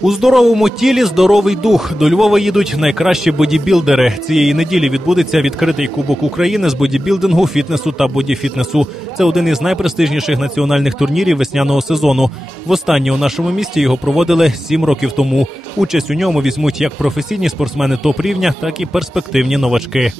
У здоровому тілі здоровий дух. До Львова їдуть найкращі бодібілдери. Цієї неділі відбудеться відкритий кубок України з бодібілдингу, фітнесу та бодіфітнесу. Це один із найпрестижніших національних турнірів весняного сезону. Востаннє у нашому місті його проводили сім років тому. Участь у ньому візьмуть як професійні спортсмени топ рівня, так і перспективні новачки.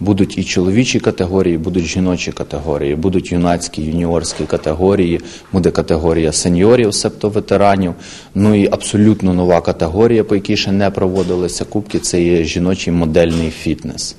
Будуть і чоловічі категорії, будуть жіночі категорії, будуть юнацькі, юніорські категорії, буде категорія сеньорів, себто ветеранів. Ну і абсолютно нова категорія, по якій ще не проводилися кубки, це є жіночий модельний фітнес.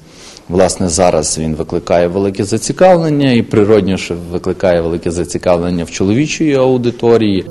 Власне, зараз він викликає велике зацікавлення, і природньо, що викликає велике зацікавлення в чоловічої аудиторії.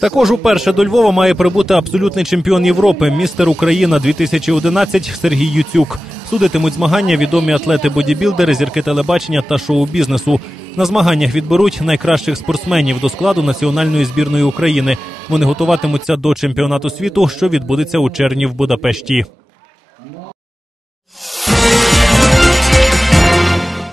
Також уперше до Львова має прибути абсолютний чемпіон Європи, містер Україна 2011 Сергій Юцюк. Судитимуть змагання відомі атлети-бодібілдери, зірки телебачення та шоу-бізнесу. На змаганнях відберуть найкращих спортсменів до складу національної збірної України. Вони готуватимуться до чемпіонату світу, що відбудеться у червні в Будапешті.